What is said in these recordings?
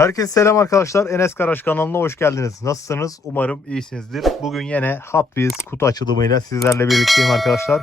Herkese selam arkadaşlar. Enes Karaş kanalına hoş geldiniz. Nasılsınız? Umarım iyisinizdir. Bugün yine Hot Wheels kutu açılımıyla sizlerle birlikteyim arkadaşlar.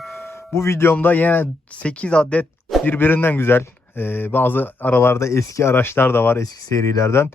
Bu videomda yine 8 adet birbirinden güzel. e, bazı aralarda eski araçlar da var eski serilerden.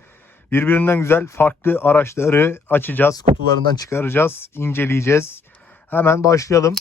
Birbirinden güzel farklı araçları açacağız. Kutularından çıkaracağız. inceleyeceğiz. Hemen başlayalım.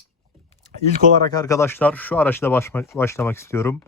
İlk olarak arkadaşlar şu araçla başlamak istiyorum.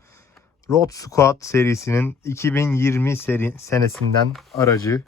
Road Squad serisinin 2020 seri senesinden aracı.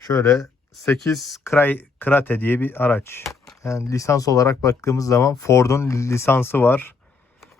Şöyle 8 Kray Krate diye bir araç. Yani lisans olarak baktığımız zaman Ford'un lisansı var.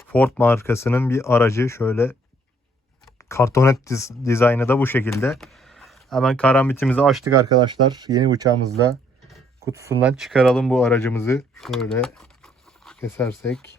Ford markasının bir aracı. Şöyle kartonet diz- dizaynı da bu şekilde. Hemen karambitimizi açtık arkadaşlar. Yeni bıçağımızla kutusundan çıkaralım bu aracımızı. Şöyle kesersek.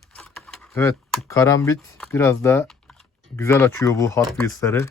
Evet karambit biraz da güzel açıyor bu Hot Wheels'ları.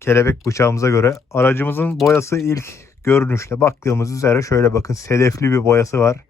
Kelebek bıçağımıza göre. Aracımızın boyası ilk görünüşte baktığımız üzere şöyle bakın sedefli bir boyası var.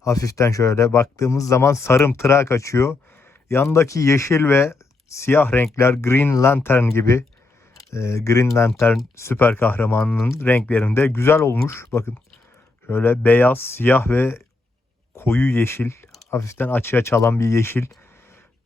Hafiften şöyle baktığımız zaman sarımtırağı kaçıyor. Yandaki yeşil ve siyah renkler Green Lantern gibi. e, Green Lantern süper kahramanının renklerinde güzel olmuş. Bakın şöyle beyaz, siyah ve koyu yeşil. Hafiften açığa çalan bir yeşil.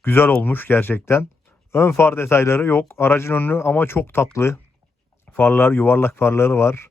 Güzel olmuş gerçekten. Ön far detayları yok. Aracın önü ama çok tatlı. Farlar, yuvarlak farları var.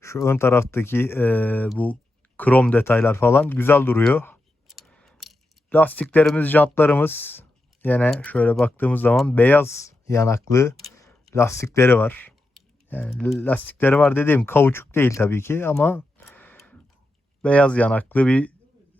Şu ön taraftaki e, bu krom detaylar falan güzel duruyor. Lastiklerimiz, jantlarımız yine şöyle baktığımız zaman beyaz yanaklı lastikleri var. Yani lastikleri var dediğim kauçuk değil tabii ki ama beyaz yanaklı bir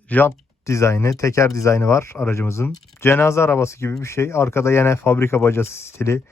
jant dizaynı, teker dizaynı var aracımızın. Cenaze arabası gibi bir şey. Arkada yine fabrika bacası stili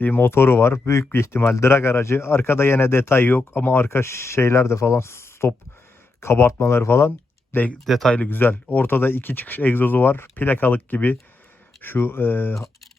bir motoru var. Büyük bir ihtimal drag aracı. Arkada yine detay yok ama arka şeyler de falan stop kabartmaları falan de- detaylı güzel. Ortada iki çıkış egzozu var. Plakalık gibi şu e,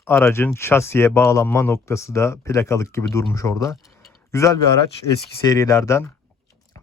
aracın şasiye bağlanma noktası da plakalık gibi durmuş orada. Güzel bir araç. Eski serilerden.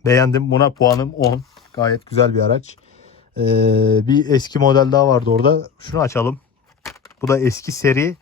Beğendim. Buna puanım 10. Gayet güzel bir araç. Ee, bir eski model daha vardı orada. Şunu açalım. Bu da eski seri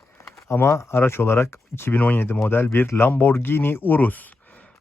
ama araç olarak 2017 model bir Lamborghini Urus.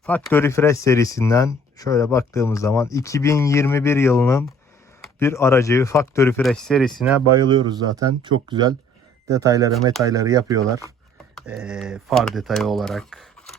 Factory Fresh serisinden şöyle baktığımız zaman 2021 yılının bir aracı Factory Fresh serisine bayılıyoruz zaten. Çok güzel detayları metayları yapıyorlar. Ee, far detayı olarak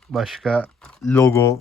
başka logo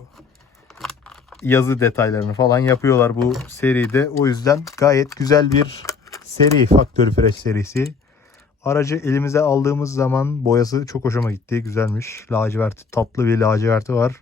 yazı detaylarını falan yapıyorlar bu seride. O yüzden gayet güzel bir seri Factory Fresh serisi. Aracı elimize aldığımız zaman boyası çok hoşuma gitti. Güzelmiş. Laciverti, tatlı bir laciverti var.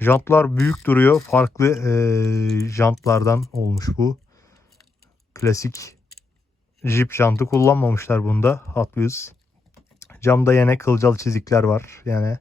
Jantlar büyük duruyor. Farklı eee, jantlardan olmuş bu. Klasik Jeep jantı kullanmamışlar bunda. Hot Wheels. Camda yine kılcal çizikler var. Yani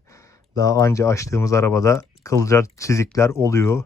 daha anca açtığımız arabada kılcal çizikler oluyor.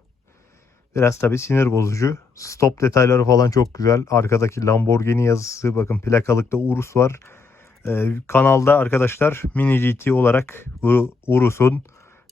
Biraz tabi sinir bozucu. Stop detayları falan çok güzel. Arkadaki Lamborghini yazısı bakın plakalıkta Urus var. Ee, kanalda arkadaşlar Mini GT olarak Urus'un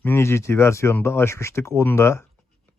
Mini GT versiyonunu da açmıştık. Onu da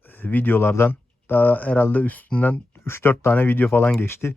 e, videolardan daha herhalde üstünden 3-4 tane video falan geçti.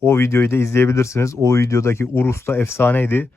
O videoyu da izleyebilirsiniz. O videodaki Urus da efsaneydi.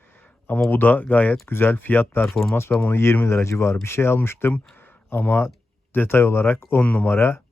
Ama bu da gayet güzel fiyat performans. Ben bunu 20 lira civarı bir şey almıştım. Ama detay olarak 10 numara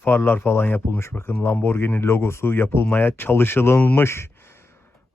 farlar falan yapılmış. Bakın Lamborghini logosu yapılmaya çalışılmış.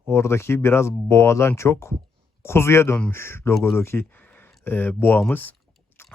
Oradaki biraz boğadan çok kuzuya dönmüş logodaki e, boğamız.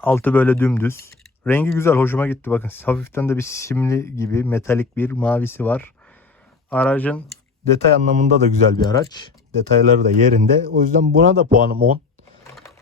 Altı böyle dümdüz. Rengi güzel hoşuma gitti. Bakın hafiften de bir simli gibi metalik bir mavisi var. Aracın detay anlamında da güzel bir araç. Detayları da yerinde. O yüzden buna da puanım 10.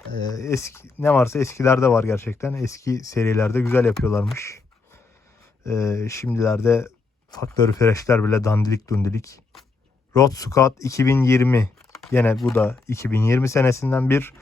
Ee, eski ne varsa eskilerde var gerçekten. Eski serilerde güzel yapıyorlarmış. Ee, şimdilerde Factory Fresh'ler bile dandilik dundilik. Road Squad 2020 yine bu da 2020 senesinden bir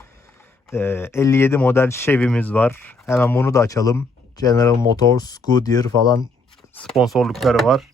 e, 57 model Chevy'miz var. Hemen bunu da açalım. General Motors, Goodyear falan sponsorlukları var.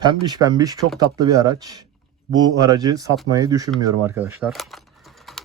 Pembiş pembiş çok tatlı bir araç. Bu aracı satmayı düşünmüyorum arkadaşlar.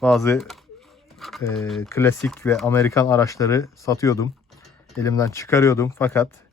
Bazı e, klasik ve Amerikan araçları satıyordum. Elimden çıkarıyordum fakat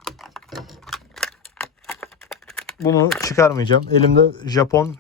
bunu çıkarmayacağım. Elimde Japon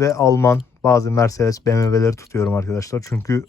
ve Alman bazı Mercedes BMW'leri tutuyorum arkadaşlar. Çünkü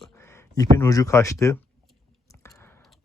ipin ucu kaçtı.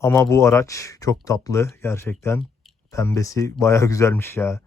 Ama bu araç çok tatlı gerçekten. Pembesi baya güzelmiş ya.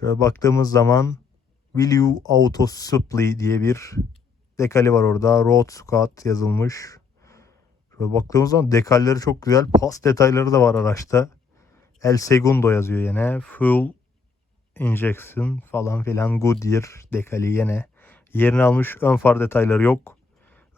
Şöyle baktığımız zaman Will You Auto Supply diye bir dekali var orada. Road Squad yazılmış. Şöyle baktığımız zaman dekalleri çok güzel. Pas detayları da var araçta. El Segundo yazıyor yine. Full Injection falan filan Goodyear dekali yine. Yerini almış. Ön far detayları yok.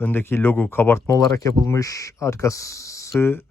Öndeki logo kabartma olarak yapılmış. Arkası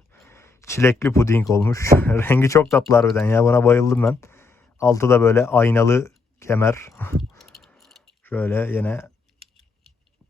çilekli puding olmuş. Rengi çok tatlı harbiden ya. Buna bayıldım ben. Altı da böyle aynalı kemer. Şöyle yine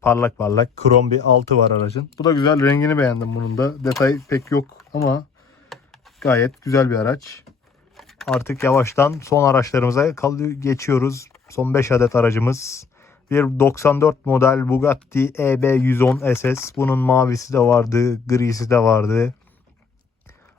parlak parlak krom bir altı var aracın. Bu da güzel. Rengini beğendim bunun da. Detay pek yok ama gayet güzel bir araç. Artık yavaştan son araçlarımıza geçiyoruz. Son 5 adet aracımız. Bir 94 model Bugatti E EB110 SS. Bunun mavisi de vardı, grisi de vardı.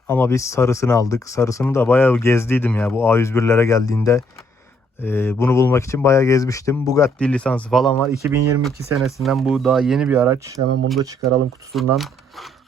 Ama biz sarısını aldık. Sarısını da bayağı gezdiydim ya. Bu A101'lere geldiğinde e, bunu bulmak için bayağı gezmiştim. Bugatti lisansı falan var. 2022 senesinden bu daha yeni bir araç. Hemen bunu da çıkaralım kutusundan.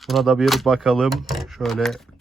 Buna da bir bakalım. Şöyle.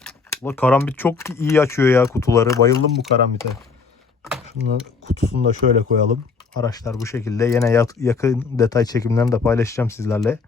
Ulan karambit çok iyi açıyor ya kutuları. Bayıldım bu karambite. Şunu kutusunu da şöyle koyalım. Araçlar bu şekilde. Yine yakın detay çekimlerini de paylaşacağım sizlerle.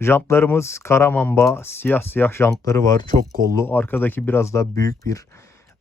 Jantlarımız Karamamba siyah siyah jantları var. Çok kollu. Arkadaki biraz daha büyük bir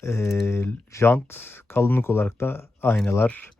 eee jant. Kalınlık olarak da aynalar.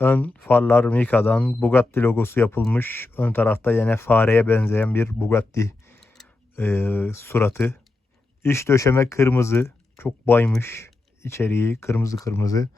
Ön farlar Mika'dan Bugatti logosu yapılmış. Ön tarafta yine fareye benzeyen bir Bugatti eee, suratı. İç döşeme kırmızı. Çok baymış. İçeriği kırmızı kırmızı.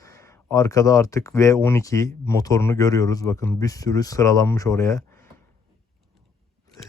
Arkada artık V12 motorunu görüyoruz. Bakın bir sürü sıralanmış oraya.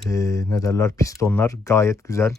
Ee, ne derler pistonlar gayet güzel.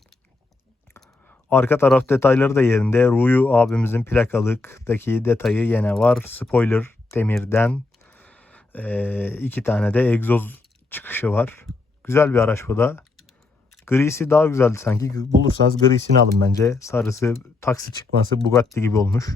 Arka taraf detayları da yerinde. Ruyu abimizin plakalıktaki detayı yine var. Spoiler demirden. Ee, iki tane de egzoz çıkışı var. Güzel bir araç bu da. Grisi daha güzeldi sanki. Bulursanız grisini alın bence. Sarısı taksi çıkması Bugatti gibi olmuş.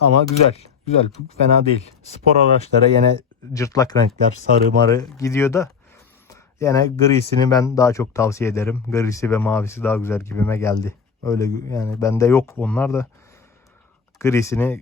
Ama güzel. Güzel. Fena değil. Spor araçlara yine cırtlak renkler sarı marı gidiyor da yine grisini ben daha çok tavsiye ederim. Grisi ve mavisi daha güzel gibime geldi. Öyle yani bende yok onlar da grisini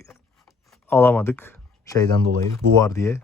alamadık şeyden dolayı. Bu var diye.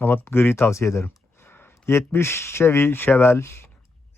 Ama gri tavsiye ederim. 70 Chevy Chevelle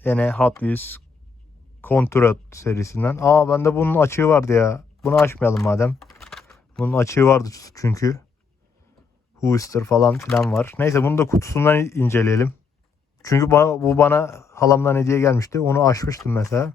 yine Hot Wheels Contour serisinden. Aa bende bunun açığı vardı ya. Bunu açmayalım madem. Bunun açığı vardı çünkü. Hooster falan filan var. Neyse bunu da kutusundan inceleyelim. Çünkü bana, bu bana halamdan hediye gelmişti. Onu açmıştım mesela.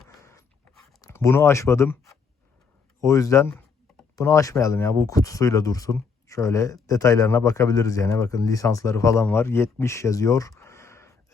Bunu açmadım. O yüzden bunu açmayalım ya. Bu kutusuyla dursun. Şöyle detaylarına bakabiliriz yani. Bakın lisansları falan var. 70 yazıyor.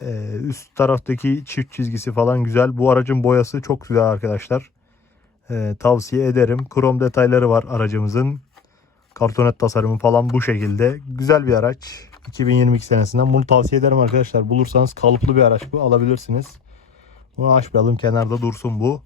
Ee, üst taraftaki çift çizgisi falan güzel. Bu aracın boyası çok güzel arkadaşlar. Ee, tavsiye ederim. Krom detayları var aracımızın. Kartonet tasarımı falan bu şekilde. Güzel bir araç. 2022 senesinden. Bunu tavsiye ederim arkadaşlar. Bulursanız kalıplı bir araç bu. Alabilirsiniz. Bunu açmayalım. Kenarda dursun bu.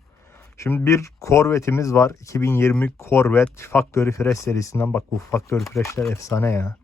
Şimdi bir Corvette'imiz var. 2020 Corvette Factory Fresh serisinden. Bak bu Factory Fresh'ler efsane ya.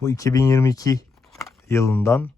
Bu 2022 yılından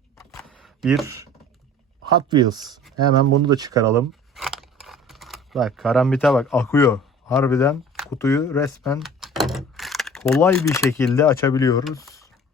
bir Hot Wheels. Hemen bunu da çıkaralım. Bak karambite bak akıyor. Harbiden kutuyu resmen kolay bir şekilde açabiliyoruz.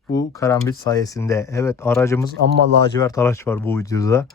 Bu karambit sayesinde. Evet aracımız ama lacivert araç var bu videoda.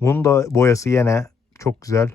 Bunun da boyası yine çok güzel.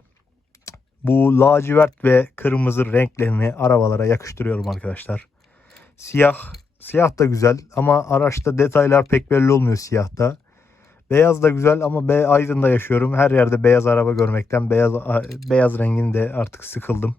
Bu lacivert ve kırmızı renklerini arabalara yakıştırıyorum arkadaşlar. Siyah, siyah da güzel ama araçta detaylar pek belli olmuyor siyahta. Beyaz da güzel ama be Aydın'da yaşıyorum. Her yerde beyaz araba görmekten beyaz beyaz rengini de artık sıkıldım.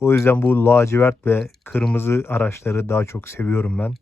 O yüzden bu lacivert ve kırmızı araçları daha çok seviyorum ben.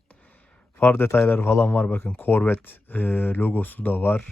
Far detayları falan var bakın. Corvette e, logosu da var.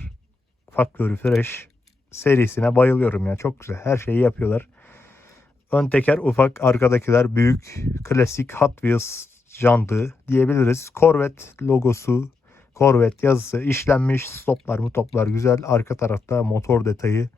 Factory Fresh serisine bayılıyorum ya. Çok güzel. Her şeyi yapıyorlar. Ön teker ufak, arkadakiler büyük. Klasik Hot Wheels jantı diyebiliriz. Corvette logosu, Corvette yazısı işlenmiş. Stoplar mı toplar güzel. Arka tarafta motor detayı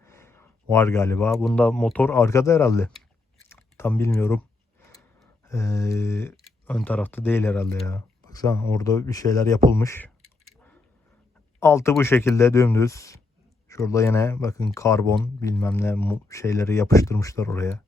var galiba. Bunda motor arkada herhalde. Tam bilmiyorum. Ee, ön tarafta değil herhalde ya. Baksana orada bir şeyler yapılmış. Altı bu şekilde dümdüz. Şurada yine bakın karbon bilmem ne şeyleri yapıştırmışlar oraya.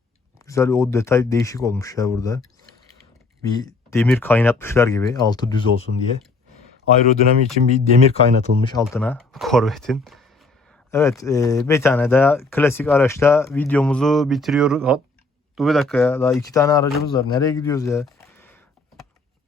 Güzel o detay değişik olmuş ya burada. Bir demir kaynatmışlar gibi altı düz olsun diye. Aerodinami için bir demir kaynatılmış altına Corvette'in. Evet e, bir tane daha klasik araçla videomuzu bitiriyoruz. Ha, dur bir dakika ya daha iki tane aracımız var. Nereye gidiyoruz ya?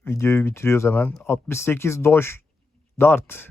Videoyu bitiriyoruz hemen. 68 Dodge Dart.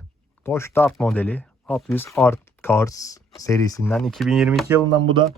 Dodge Dart modeli. Hot Wheels Art Cars serisinden. 2022 yılından bu da.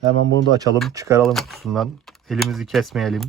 Hemen bunu da açalım. Çıkaralım kutusundan. Elimizi kesmeyelim.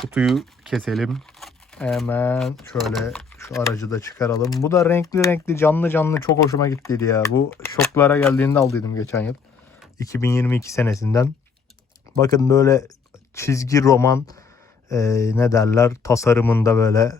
Kutuyu keselim. Hemen şöyle şu aracı da çıkaralım. Bu da renkli renkli canlı canlı çok hoşuma gittiydi ya. Bu şoklara geldiğinde aldıydım geçen yıl. 2022 senesinden. Bakın böyle çizgi roman e, ne derler tasarımında böyle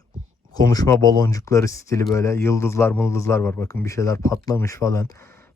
konuşma baloncukları stili böyle yıldızlar mıldızlar var. Bakın bir şeyler patlamış falan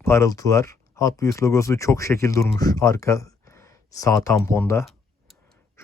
parıltılar. Hot Wheels logosu çok şekil durmuş arka sağ tamponda.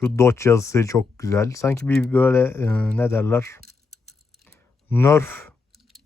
Şu Dodge yazısı çok güzel. Sanki bir böyle e, ne derler Nerf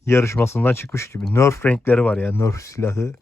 yarışmasından çıkmış gibi. Nerf renkleri var ya. Nerf silahı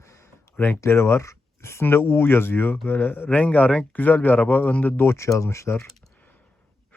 renkleri var. Üstünde U yazıyor. Böyle rengarenk güzel bir araba. Önde Dodge yazmışlar.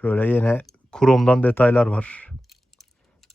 Şöyle yine kromdan detaylar var.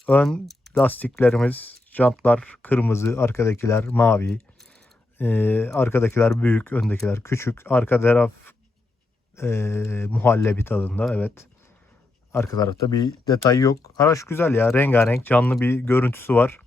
Ön lastiklerimiz, jantlar kırmızı, arkadakiler mavi. Ee, arkadakiler büyük, öndekiler küçük. Arka taraf e, muhallebi tadında evet. Arka tarafta bir detay yok. Araç güzel ya. Rengarenk canlı bir görüntüsü var.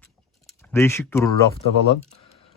Değişik durur rafta falan.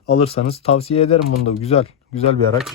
Alırsanız tavsiye ederim bunu da. Güzel. Güzel bir araç.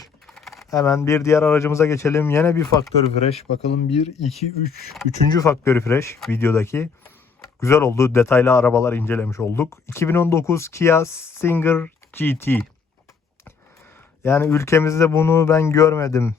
Hemen bir diğer aracımıza geçelim. Yine bir Factory Fresh. Bakalım 1, 2, 3. Üçüncü Factory Fresh videodaki. Güzel oldu. Detaylı arabalar incelemiş olduk. 2019 Kia Stinger GT. Yani ülkemizde bunu ben görmedim.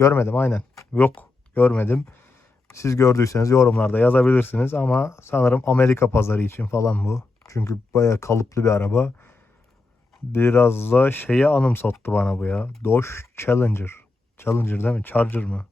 Görmedim aynen. Yok görmedim. Siz gördüyseniz yorumlarda yazabilirsiniz ama sanırım Amerika pazarı için falan bu. Çünkü baya kalıplı bir araba. Biraz da şeyi anımsattı bana bu ya. Dodge Challenger. Challenger değil mi? Charger mı?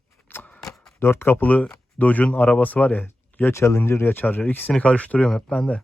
Dört kapılı Dodge'un arabası var ya. Ya Challenger ya Charger. İkisini karıştırıyorum hep ben de.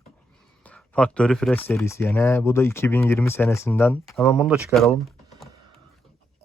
Factory Fresh serisi yine. Bu da 2020 senesinden. Hemen bunu da çıkaralım.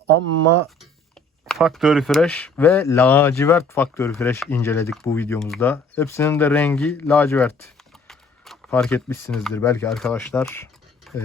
Ama Factory Fresh ve lacivert Factory Fresh inceledik bu videomuzda. Hepsinin de rengi lacivert. Fark etmişsinizdir belki arkadaşlar. Ee,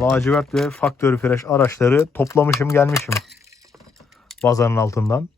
lacivert ve Factory Fresh araçları toplamışım gelmişim. Bazanın altından.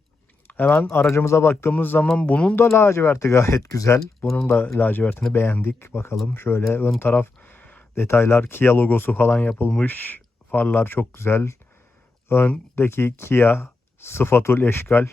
Hemen aracımıza baktığımız zaman bunun da laciverti gayet güzel. Bunun da lacivertini beğendik. Bakalım şöyle ön taraf detaylar Kia logosu falan yapılmış. Farlar çok güzel. Öndeki Kia sıfatul eşkal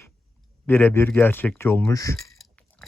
birebir gerçekçi olmuş.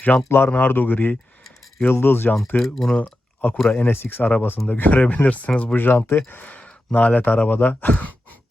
Jantlar nardo gri. Yıldız jantı. Bunu Acura NSX arabasında görebilirsiniz bu jantı. Nalet arabada.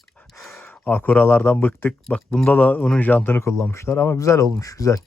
Acura'lardan bıktık. Bak bunda da onun jantını kullanmışlar ama güzel olmuş. Güzel.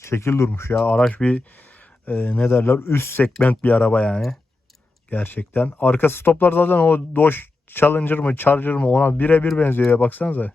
Şekil durmuş ya. Araç bir e, ne derler üst segment bir araba yani. Gerçekten. Arka stoplar zaten o Dodge Challenger mı Charger mı ona birebir benziyor ya baksanıza.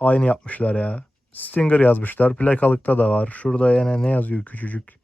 Aynı yapmışlar ya. Stinger yazmışlar. Plakalıkta da var. Şurada yine ne yazıyor küçücük.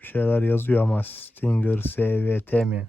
Bir şeyler yazıyor ama Stinger SVT mi?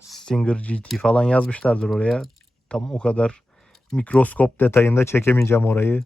Stinger GT falan yazmışlardır oraya. Tam o kadar mikroskop detayında çekemeyeceğim orayı.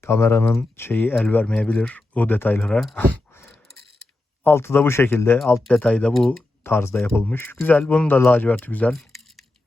Kameranın şeyi el vermeyebilir o detaylara. Altı da bu şekilde. Alt detay da bu tarzda yapılmış. Güzel. Bunun da laciverti güzel.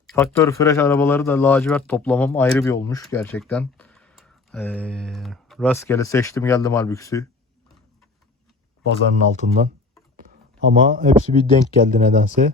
Faktör fresh arabaları da lacivert toplamam ayrı bir olmuş gerçekten. Ee, rastgele seçtim geldim halbuki. Pazarın altından. Ama hepsi bir denk geldi nedense.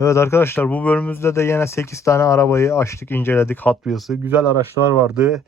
Evet arkadaşlar bu bölümümüzde de yine 8 tane arabayı açtık inceledik Hot Wheels'ı. Güzel araçlar vardı.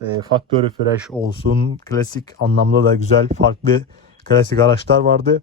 E, Factory Fresh olsun. Klasik anlamda da güzel farklı klasik araçlar vardı.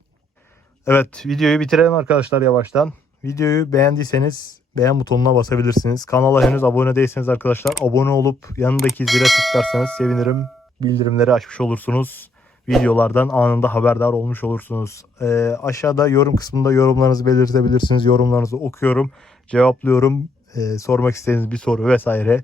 Evet videoyu bitirelim arkadaşlar yavaştan. Videoyu beğendiyseniz beğen butonuna basabilirsiniz. Kanala henüz abone değilseniz arkadaşlar abone olup yanındaki zile tıklarsanız sevinirim. Bildirimleri açmış olursunuz. Videolardan anında haberdar olmuş olursunuz. Ee, aşağıda yorum kısmında yorumlarınızı belirtebilirsiniz. Yorumlarınızı okuyorum, cevaplıyorum. Ee, sormak istediğiniz bir soru vesaire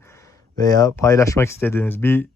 veya paylaşmak istediğiniz bir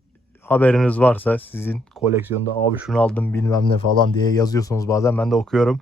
haberiniz varsa sizin koleksiyonda abi şunu aldım bilmem ne falan diye yazıyorsunuz bazen ben de okuyorum.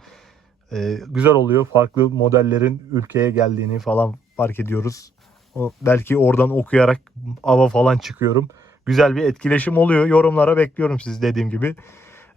Ee, güzel oluyor. Farklı modellerin ülkeye geldiğini falan fark ediyoruz. O, belki oradan okuyarak ava falan çıkıyorum. Güzel bir etkileşim oluyor. Yorumlara bekliyorum siz dediğim gibi.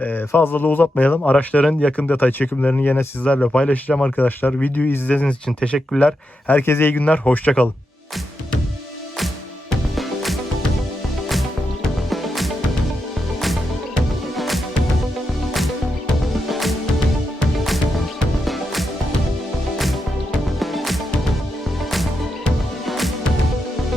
Ee, fazla da uzatmayalım. Araçların yakın detay çekimlerini yine sizlerle paylaşacağım arkadaşlar. Videoyu izlediğiniz için teşekkürler. Herkese iyi günler. Hoşçakalın.